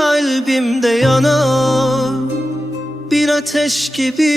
Kalbimde yanar bir ateş gibi.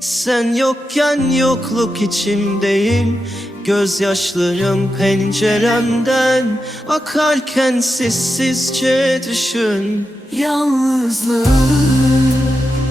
Sen yokken yokluk içimdeyim. Gözyaşlarım penceremden Akarken sessizce düşün. Yalnızlığı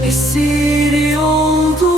esiri oldu.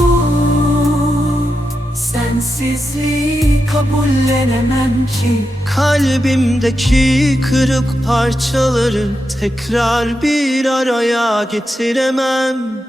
Sensizliği kabullenemem ki Kalbimdeki kırık parçaları Tekrar bir araya getiremem.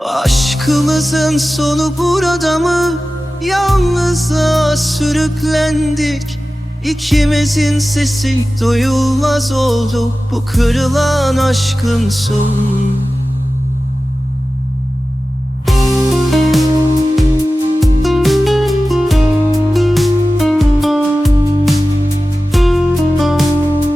Aşkımızın sonu burada mı? Yalnızlığa sürüklendik. İkimizin sesi duyulmaz oldu Bu kırılan aşkın sonu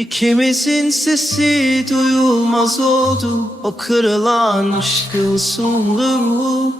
İkimizin sesi duyulmaz oldu O kırılan aşkın sonu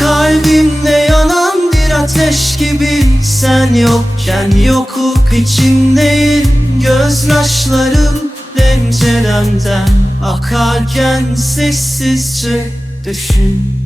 Kalbimde yanan bir ateş gibi Sen yokken yokluk içindeyim Gözyaşlarım penceremden Akarken sessizce düşün.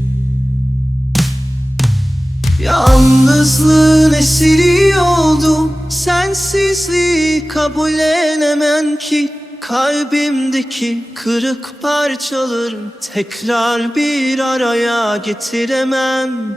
Yalnızlığın esiri oldum Sensizliği kabullenemem ki. Kalbimdeki kırık parçaları Tekrar bir araya getiremem.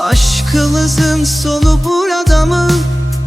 Aşkımızın sonu burada mı?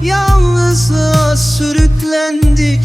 Yalnızlığa sürüklendik.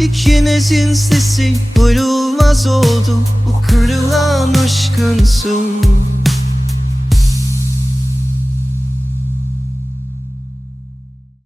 İkimizin sesi duyulmaz oldu. Bu kırılan aşkın sonu